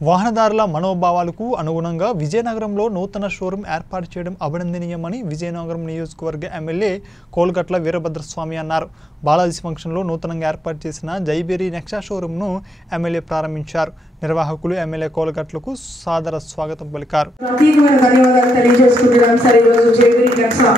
వాహనదారుల మనోభావాలకు అనుగుణంగా విజయనగరంలో నూతన షోరూం ఏర్పాటు చేయడం అభినందనీయమని విజయనగరం నియోజకవర్గ ఎమ్మెల్యే కోల్గట్ల వీరభద్రస్వామి అన్నారు. బాలాజీ ఫంక్షన్లో నూతనంగా ఏర్పాటు చేసిన జైబేరీ నెక్సా షోరూంను ఎమ్మెల్యే ప్రారంభించారు. నిర్వాహకులు ఎమ్మెల్యే కోల్గట్లకు సాదర స్వాగతం పలికారు. ప్రత్యేకమైన ధన్యవాదాలు తెలియజేసుకుంటున్నాం. సార్ ఈరోజు జేబిరి నెక్సా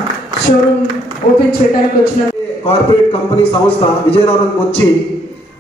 షోరూమ్ ఓపెన్ చేయడానికి వచ్చిన కార్పొరేట్ కంపెనీ సంస్థ విజయనగరంకి వచ్చి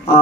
ఆ,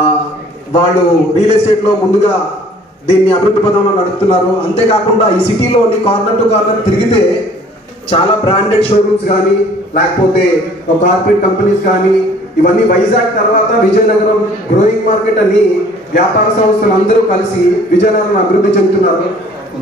వాళ్ళు రియల్ ఎస్టేట్లో ముందుగా దీన్ని అభివృద్ధి పదంలో నడుపుతున్నారు. అంతేకాకుండా ఈ సిటీలోని కార్నర్ టు కార్నర్ తిరిగితే చాలా బ్రాండెడ్ షోరూమ్స్ కానీ లేకపోతే కార్పొరేట్ కంపెనీస్ కానీ ఇవన్నీ వైజాగ్ తర్వాత విజయనగరం గ్రోయింగ్ మార్కెట్ అని వ్యాపార సంస్థలు అందరూ కలిసి విజయనగరం అభివృద్ధి చెందుతున్నారు.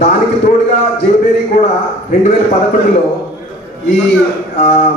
దానికి తోడుగా జేబేరీ కూడా రెండు వేల పదకొండులో ఈ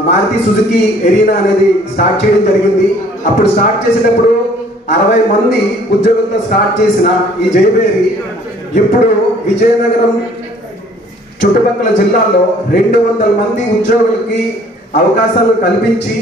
మారుతి సుజుకి ఎరీనా అనేది స్టార్ట్ చేయడం జరిగింది. అప్పుడు స్టార్ట్ చేసేటప్పుడు అరవై మంది ఉద్యోగులతో స్టార్ట్ చేసిన ఈ జయబేరి ఇప్పుడు విజయనగరం చుట్టుపక్కల జిల్లాల్లో రెండు వందల మంది ఉద్యోగులకి అవకాశాలు కల్పించి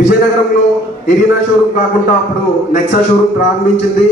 విజయనగరంలో ఎరీనా షోరూమ్ కాకుండా అప్పుడు నెక్సా షోరూమ్ ప్రారంభించింది.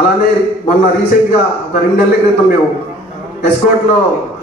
అలానే మొన్న రీసెంట్గా ఒక రెండు నెలల క్రితం మేము ఎస్కోట్లో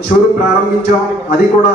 షోరూమ్ ప్రారంభించాం. అది కూడా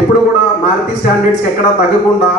ఎప్పుడు కూడా మారుతి స్టాండర్డ్స్కి ఎక్కడా తగ్గకుండా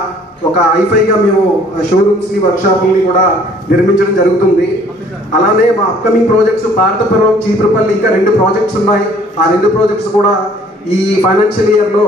ఒక ఐఫైగా మేము షోరూమ్స్ని వర్క్షాపుల్ని కూడా నిర్మించడం జరుగుతుంది. అలానే మా అప్కమింగ్ ప్రాజెక్ట్స్ భారతపురం చీపురుపల్లి ఇంకా రెండు ప్రాజెక్ట్స్ ఉన్నాయి. ఆ రెండు ప్రాజెక్ట్స్ కూడా ఈ ఫైనాన్షియల్ ఇయర్లో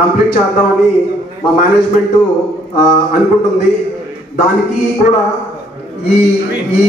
కంప్లీట్ చేద్దామని మా మేనేజ్మెంట్ అనుకుంటుంది. దానికి కూడా ఈ ఈ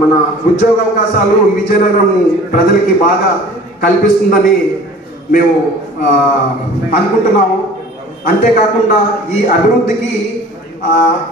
మన ఉద్యోగ అవకాశాలు విజయనగరం ప్రజలకి బాగా కల్పిస్తుందని మేము అనుకుంటున్నాము. అంతేకాకుండా ఈ అభివృద్ధికి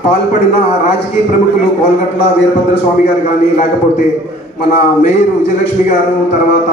పాల్పడిన రాజకీయ ప్రముఖులు కోల్గట్ల వీరభద్ర స్వామి గారు కానీ లేకపోతే మన మేయర్ విజయలక్ష్మి గారు తర్వాత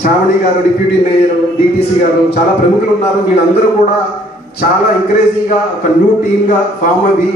శ్రావణి గారు డిప్యూటీ మేయర్ డిటీసీ గారు చాలా ప్రముఖులు ఉన్నారు. వీళ్ళందరూ కూడా చాలా ఎంకరేజింగ్గా ఒక న్యూ టీమ్గా ఫామ్ అవి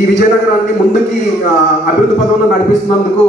ఈ విజయనగరాన్ని ముందుకి అభివృద్ధి పదంలో నడిపిస్తున్నందుకు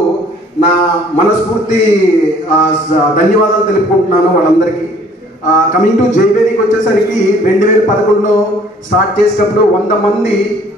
నా మనస్ఫూర్తి ధన్యవాదాలు తెలుపుకుంటున్నాను వాళ్ళందరికీ. కమింగ్ టు జైబేరీకి వచ్చేసరికి రెండు వేల పదకొండులో స్టార్ట్ చేసినప్పుడు వంద మంది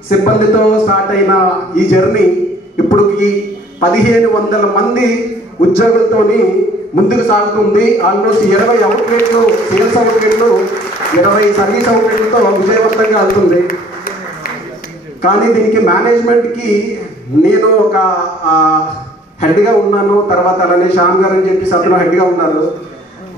సిబ్బందితో స్టార్ట్ అయిన ఈ జర్నీ ఇప్పటికి పదిహేను వందల మంది ఉద్యోగులతోని ముందుకు సాగుతుంది. ఆల్మోస్ట్ ఇరవై అవుట్లెట్లు సేల్స్ అవుట్లెట్లు ఇరవై సర్వీస్ అవుట్లెట్లతో విజయవంతంగా వెళ్తుంది. కానీ దీనికి మేనేజ్మెంట్కి నేను ఒక హెడ్గా ఉన్నాను. తర్వాత అలానే శ్యామ్ గారు అని చెప్పి అతను హెడ్గా ఉన్నారు.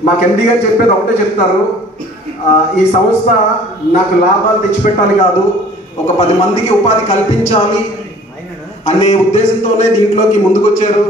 మాకు ఎండి గారు చెప్పేది ఒకటే చెప్తారు. ఈ సంస్థ నాకు లాభాలు తెచ్చిపెట్టాలి కాదు ఒక పది మందికి ఉపాధి కల్పించాలి అనే ఉద్దేశంతోనే దీంట్లోకి ముందుకొచ్చారు.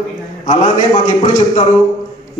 అలానే మాకు ఎప్పుడు చెప్తారు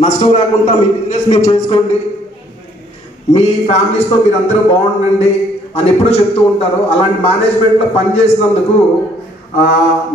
నష్టం రాకుండా మీ బిజినెస్ మీరు చేసుకోండి. మీ ఫ్యామిలీస్తో మీరు అందరూ బాగుండండి అని ఎప్పుడు చెప్తూ ఉంటారు. అలాంటి మేనేజ్మెంట్లో పనిచేసినందుకు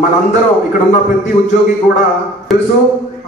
మనందరం ఇక్కడ ఉన్న ప్రతి ఉద్యోగి కూడా తెలుసు.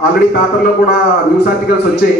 ఆల్రెడీ పేపర్లో కూడా న్యూస్ ఆర్టికల్స్ వచ్చాయి.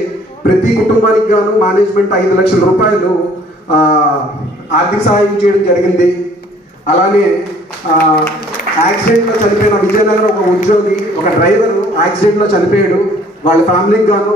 ప్రతి కుటుంబానికి గాను మేనేజ్మెంట్ ఐదు లక్షల రూపాయలు ఆర్థిక సహాయం చేయడం జరిగింది. అలానే యాక్సిడెంట్లో చనిపోయిన విజయనగరం ఒక ఉద్యోగి ఒక డ్రైవర్ యాక్సిడెంట్లో చనిపోయాడు. వాళ్ళ ఫ్యామిలీకి గాను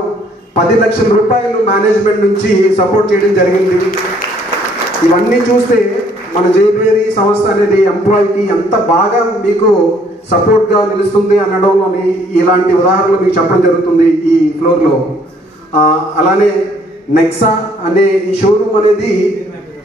పది లక్షల రూపాయలు మేనేజ్మెంట్ నుంచి సపోర్ట్ చేయడం జరిగింది. ఇవన్నీ చూస్తే మన జైబేరీ సంస్థ అనేది ఎంప్లాయీకి ఎంత బాగా మీకు సపోర్ట్గా నిలుస్తుంది అనడంలోని ఇలాంటి ఉదాహరణలు మీకు చెప్పడం జరుగుతుంది ఈ ఫ్లోర్లో అలానే నెక్సా అనే ఈ షోరూమ్ అనేది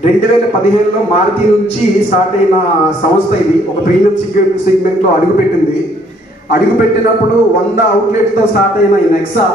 రెండు వేల పదిహేనులో మారుతి నుంచి స్టార్ట్ అయిన సంస్థ ఇది. ఒక ప్రీమియం సిగ్మెంట్ సెగ్మెంట్లో అడుగుపెట్టింది. అడుగుపెట్టినప్పుడు వంద అవుట్లెట్తో స్టార్ట్ అయిన ఈ నెక్సా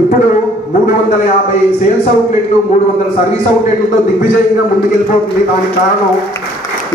ఇప్పుడు మూడు వందల యాభై సేల్స్ అవుట్లెట్లు మూడు వందల సర్వీస్ అవుట్లెట్లతో దిగ్విజయంగా ముందుకెళ్ళిపోతుంది. దానికి కారణం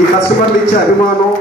ఈ కస్టమర్లు ఇచ్చే అభిమానం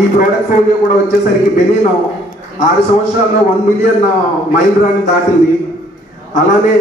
ఈ ప్రోడక్ట్ ఫోన్లో కూడా వచ్చేసరికి బెనీనం. ఆరు సంవత్సరాల్లో వన్ మిలియన్ మైల్ రాని దాటింది. అలానే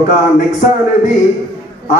ఒక నెక్సా అనేది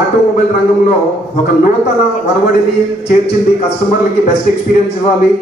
ఆటోమొబైల్ రంగంలో ఒక నూతన వరవడిని చేర్చింది. కస్టమర్లకి బెస్ట్ ఎక్స్పీరియన్స్ ఇవ్వాలి.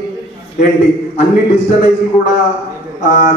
ఏంటి? అన్ని డిజిటలైజ్ కూడా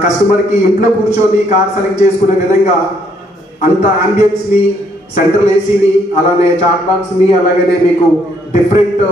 కస్టమర్కి ఇంట్లో కూర్చొని కార్ సెలెక్ట్ చేసుకునే విధంగా అంత అంబియన్స్ని సెంట్రల్ ఏసీని అలానే చాట్ బాక్స్ని అలాగనే మీకు డిఫరెంట్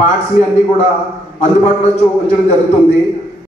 పార్ట్స్ని అన్నీ కూడా అందుబాటులో ఉంచడం జరుగుతుంది.